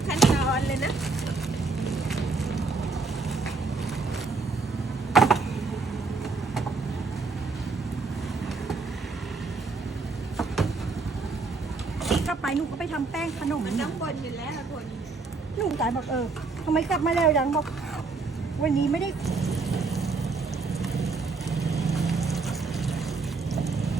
กขั้นตอนเลยนะกลับไปหนูก็ไปทำแป้งขนมมันต้องบนอยู่แล้วคนหนูตายบอกเออทำไมกลับมาเร็วจังบอก วันนี้ไม่ได้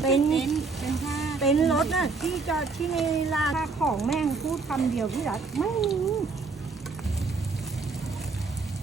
เป็นเป็นผ้าเป็นรถน่ะที่จะที่ในราคาของแม่งพู ดคำเดียวพี่รักไม่มี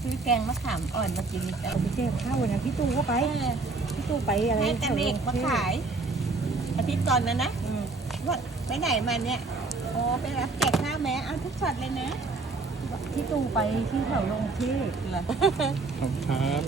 ซื้อแกงมะขามอ่อนมากินกันเอาไปเจ็บข้าววันนั้นพี่ตูก็ไปพี่ตูไปอะไรให้แต่เด็กมาขายอาทิตย์ก่อนนะนะว่าไปไหนมาเนี่ยอ๋อไปรับแจกข้าวแม่เอาทุกช็อตเลยนะพี่ตูไปที่แถวลงเทพเหรอขอบคุณครับ